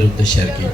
আপনাদের উদ্দেশ্যে আর কি।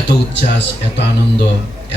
এত উচ্ছ্বাস, এত আনন্দ,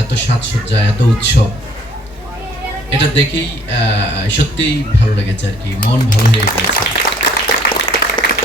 এত সাজসজ্জা, এত উৎসব, এটা দেখেই সত্যিই ভালো লেগেছে আর কি। মন ভালো হয়ে গেছে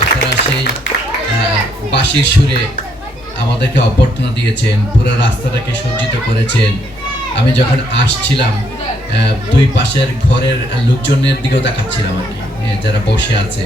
আপনারা সেই বাঁশির সুরে আমাদেরকে অভ্যর্থনা দিয়েছেন, পুরো রাস্তাটাকে সজ্জিত করেছেন। আমি যখন আসছিলাম দুই পাশের ঘরের লোকজনের দিকেও তাকাচ্ছিলাম আর কি যারা বসে আছে।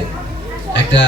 একটা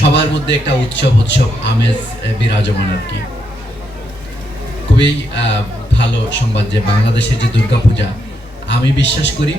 সবার মধ্যে একটা উৎসব উৎসব আমেজ বিরাজমান আর কি খুবই ভালো সংবাদ যে বাংলাদেশের যে দুর্গাপূজা, আমি বিশ্বাস করি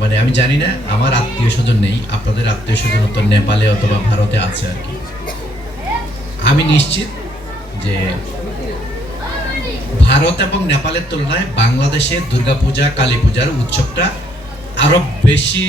মানে আমি জানি না, আমার আত্মীয় স্বজন নেই, আপনাদের আত্মীয় স্বজন তো নেপালে অথবা ভারতে আছে আর কি আমি নিশ্চিত যে ভারত এবং নেপালের তুলনায় বাংলাদেশের দুর্গাপূজা, কালী পূজার উৎসবটা আরও বেশি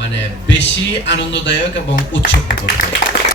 মানে বেশি আনন্দদায়ক এবং উৎসব।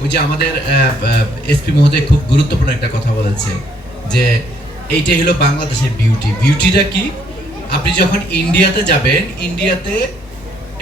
ওই যে আমাদের এসপি মহোদয় খুব গুরুত্বপূর্ণ একটা কথা বলেছে যে এইটাই হলো বাংলাদেশের বিউটি বিউটিটা কি? আপনি যখন ইন্ডিয়াতে যাবেন ইন্ডিয়াতে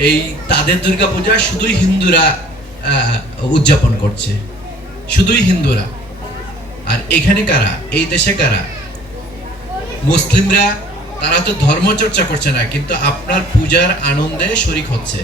এই তাদের দুর্গাপূজা শুধুই হিন্দুরা উদযাপন করছে। শুধুই হিন্দুরা। আর এখানে কারা? এই দেশে কারা? মুসলিমরা, তারা তো ধর্ম চর্চা করছে না, কিন্তু আপনার পূজার আনন্দে শরিক হচ্ছে।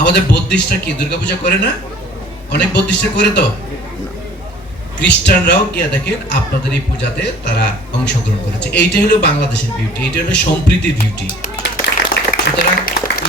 আমাদের বৌদ্ধিস্টরা কি দুর্গাপূজা করে না? অনেক বৌদ্ধিস্টরা করে তো? খ্রিস্টানরাও গিয়া দেখেন আপনাদের এই পূজাতে তারা অংশগ্রহণ করেছে। এইটাই হলো বাংলাদেশের বিউটি এইটা হলো সম্প্রীতির বিউটি সুতরাং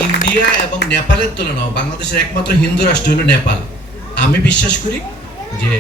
ইন্ডিয়া এবং নেপালের তুলনাও বাংলাদেশের একমাত্র হিন্দু রাষ্ট্র হলো নেপাল। আমি বিশ্বাস করি যে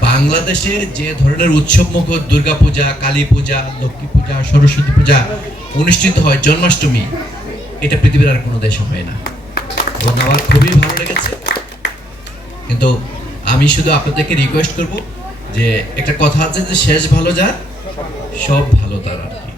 বাংলাদেশে যে ধরনের উৎসব মুখর দুর্গা পূজা কালী পূজা লক্ষ্মী পূজা সরস্বতী পূজা অনুষ্ঠিত হয় জন্মাষ্টমী এটা পৃথিবীর আর কোনো দেশে হয় না। এবং আমার খুবই ভালো লেগেছে। কিন্তু আমি শুধু আপনাদেরকে রিকোয়েস্ট করব যে একটা কথা আছে যে শেষ ভালো যার, সব ভালো তার আর কি।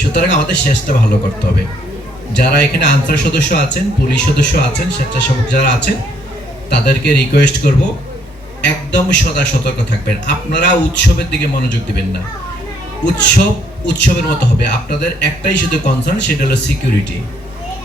সুতরাং আমাদের শেষটা ভালো করতে হবে। যারা এখানে আনসার সদস্য আছেন, পুলিশ সদস্য আছেন, স্বেচ্ছাসেবক যারা আছেন, তাদেরকে রিকোয়েস্ট করব একদম সদা সতর্ক থাকবেন। আপনারা উৎসবের দিকে মনোযোগ দিবেন না। উৎসব উৎসবের মতো হবে। আপনাদের একটাই শুধু কনসার্ন সেটা হলো সিকিউরিটি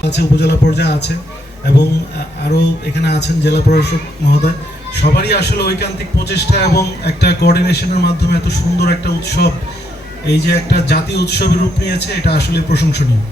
আছে উপজেলা পর্যায়ে আছে। এবং আরও এখানে আছেন জেলা প্রশাসক মহোদয়। সবারই আসলে ঐকান্তিক প্রচেষ্টা এবং একটা কোঅর্ডিনেশনের মাধ্যমে এত সুন্দর একটা উৎসব, এই যে একটা জাতীয় উৎসবের রূপ নিয়েছে, এটা আসলে প্রশংসনীয়।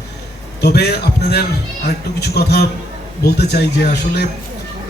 তবে আপনাদের আরেকটু কিছু কথা বলতে চাই যে আসলে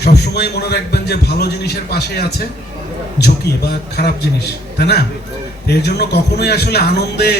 সবসময় মনে রাখবেন যে ভালো জিনিসের পাশেই আছে ঝুঁকি বা খারাপ জিনিস, তাই না? এর জন্য কখনোই আসলে আনন্দে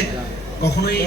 কখনোই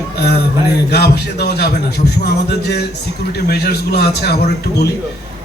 মানে গা ভাসিয়ে দেওয়া যাবে না। সবসময় আমাদের যে সিকিউরিটি মেজার্সগুলো আছে, আবার একটু বলি,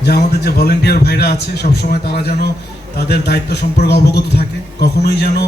যে আমাদের যে ভলেন্টিয়ার ভাইরা আছে, সবসময় তারা যেন তাদের দায়িত্ব সম্পর্কে অবগত থাকে। কখনোই যেন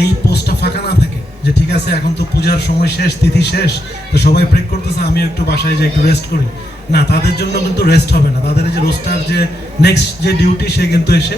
এই পোস্টটা ফাঁকা না থাকে, যে ঠিক আছে, এখন তো পূজার সময় শেষ, তিথি শেষ, তো সবাই ব্রেক করতেছে আমি একটু বাসায় যাই, একটু রেস্ট করি। না, তাদের জন্য কিন্তু রেস্ট হবে না। তাদের যে রোস্টার যে নেক্সট যে ডিউটি সে কিন্তু এসে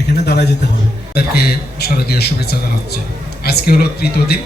এখানে দাঁড়ায় যেতে হবে। তাদেরকে শারদীয় শুভেচ্ছা জানাচ্ছে। আজকে হলো তৃতীয় দিন।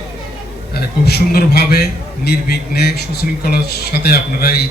খুব সুন্দরভাবে নির্বিঘ্নে সুশৃঙ্খলার সাথে আপনারা এই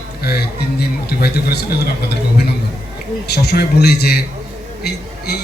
তিন দিন অতিবাহিত করেছেন, এজন্য আপনাদেরকে অভিনন্দন। সবসময় বলি যে এই এই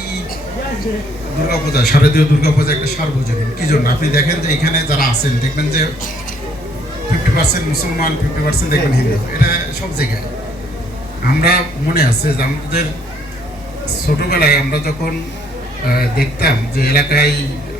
দুর্গাপূজা, শারদীয় দুর্গাপূজা একটা সার্বজনীন। কি জন্য? আপনি দেখেন যে এখানে যারা আছেন, দেখবেন যে ফিফটি পার্সেন্ট মুসলমান ফিফটি পার্সেন্ট দেখবেন হিন্দু। এটা সব জায়গায়। আমরা মনে আছে যে আমাদের ছোটবেলায় আমরা যখন দেখতাম যে এলাকায়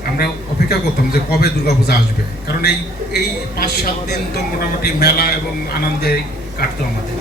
আমরা অপেক্ষা করতাম যে কবে দুর্গাপূজা আসবে। কারণ এই এই পাঁচ, সাত দিন তো মোটামুটি মেলা এবং আনন্দে কাটতো আমাদের।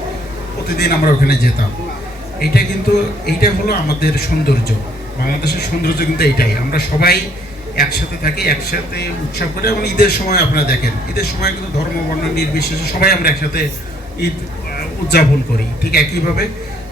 প্রতিদিন আমরা ওখানে যেতাম। এইটা কিন্তু, এইটা হলো আমাদের সৌন্দর্য। বাংলাদেশের সৌন্দর্য কিন্তু এইটাই। আমরা সবাই একসাথে থাকি, একসাথে উৎসব করি এবং ঈদের সময় আপনারা দেখেন, ঈদের সময় কিন্তু ধর্ম, বর্ণ, নির্বিশেষে সবাই আমরা একসাথে ঈদ উদযাপন করি। ঠিক একইভাবে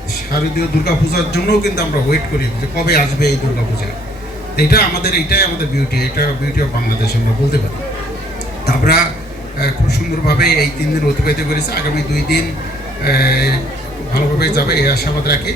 শারদীয় দুর্গাপূজার জন্যও কিন্তু আমরা ওয়েট করি যে কবে আসবে এই দুর্গাপূজা। এটা আমাদের এইটাই আমাদের বিউটি এটা বিউটি অফ বাংলাদেশ আমরা বলতে পারি। তা আমরা খুব সুন্দরভাবে এই তিন দিন অতিবাহিত করেছি। আগামী দুই দিন আহ, ভালোভাবে যাবে এই আশাবাদ রাখি।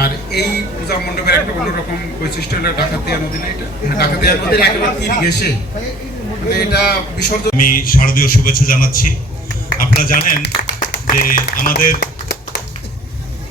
আর এই পূজা মণ্ডপের একটা অন্যরকম বৈশিষ্ট্য হলো ডাকাতিয়া নদী না এটা? হ্যাঁ, ডাকাতিয়া নদীর একেবারে তীর ঘেসে মানে এটা বিসর্জন আমি শারদীয় শুভেচ্ছা জানাচ্ছি। আপনারা জানেন যে আমাদের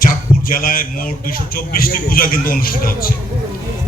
চাঁদপুর জেলায় মোট দুইশো চব্বিশটি পূজা কিন্তু অনুষ্ঠিত হচ্ছে।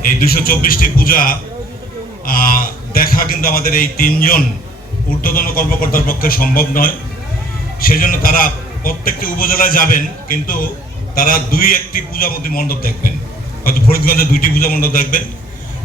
এই দুশো চব্বিশটি পূজা দেখা কিন্তু আমাদের এই তিনজন ঊর্ধ্বতন কর্মকর্তার পক্ষে সম্ভব নয়। সেজন্য তারা প্রত্যেকটি উপজেলায় যাবেন, কিন্তু তারা দুই একটি পূজা মণ্ডপ দেখবেন। হয়তো ফরিদগঞ্জে দুইটি পূজা মণ্ডপ দেখবেন,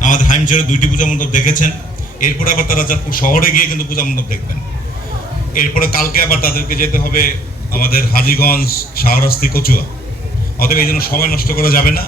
আমাদের হাইমচরে দুইটি পূজা মণ্ডপ দেখেছেন। এরপরে আবার তারা চাঁদপুর শহরে গিয়ে কিন্তু পূজা মণ্ডপ দেখবেন। এরপরে কালকে আবার তাদেরকে যেতে হবে আমাদের হাজীগঞ্জ, শাহরাস্তি, কচুয়া। অতএব এই জন্য সময় নষ্ট করা যাবে না।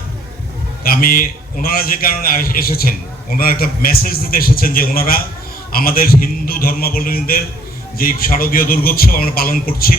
আমি, ওনারা যে কারণে এসেছেন, ওনারা একটা মেসেজ দিতে এসেছেন যে ওনারা আমাদের হিন্দু ধর্মাবলম্বীদের যেই শারদীয় দুর্গোৎসব আমরা পালন করছি,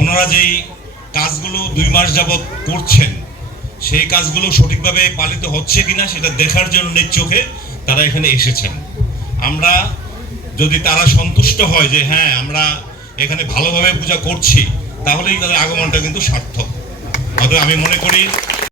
ওনারা যেই কাজগুলো দুই মাস যাবৎ করছেন, সেই কাজগুলো সঠিকভাবে পালিত হচ্ছে কিনা সেটা দেখার জন্য চোখে তারা এখানে এসেছেন। আমরা যদি তারা সন্তুষ্ট হয় যে হ্যাঁ আমরা এখানে ভালোভাবে পূজা করছি, তাহলেই তাদের আগমনটা কিন্তু সার্থক। অতএব আমি মনে করি